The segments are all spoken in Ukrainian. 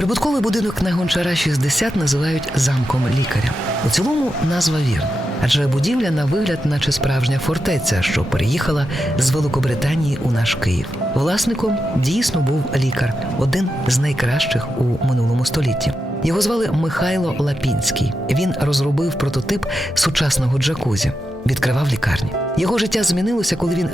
Прибутковий будинок на Гончара 60 називають замком лікаря. У цілому назва вірна. Адже будівля на вигляд, наче справжня фортеця, що переїхала з Великобританії у наш Київ. Власником дійсно був лікар, один з найкращих у минулому столітті. Його звали Михайло Лапінський. Він розробив прототип сучасного джакузі, відкривав лікарні. Його життя змінилося, коли він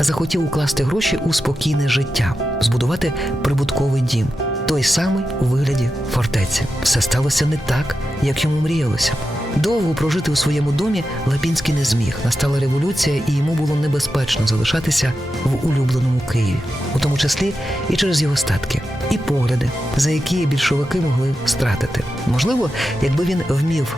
захотів укласти гроші у спокійне життя, збудувати прибутковий дім, той самий у вигляді фортеці. Все сталося не так, як йому мріялося. Довго прожити у своєму домі Лапінський не зміг. Настала революція, і йому було небезпечно залишатися в улюбленому Києві, у тому числі і через його статки, і погляди, за які більшовики могли стратити. Можливо, якби він вмів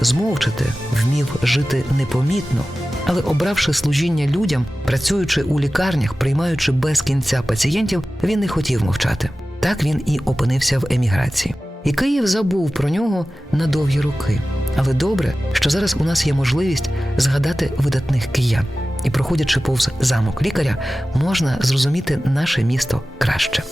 змовчати, вмів жити непомітно, але обравши служіння людям, працюючи у лікарнях, приймаючи без кінця пацієнтів, він не хотів мовчати. Так він і опинився в еміграції. І Київ забув про нього на довгі роки. Але добре, що зараз у нас є можливість згадати видатних киян. І проходячи повз замок лікаря, можна зрозуміти наше місто краще.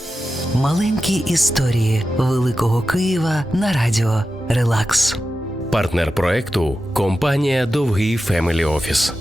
Маленькі історії Великого Києва на радіо Релакс. Партнер проекту компанія Довгий Фемелі Офіс.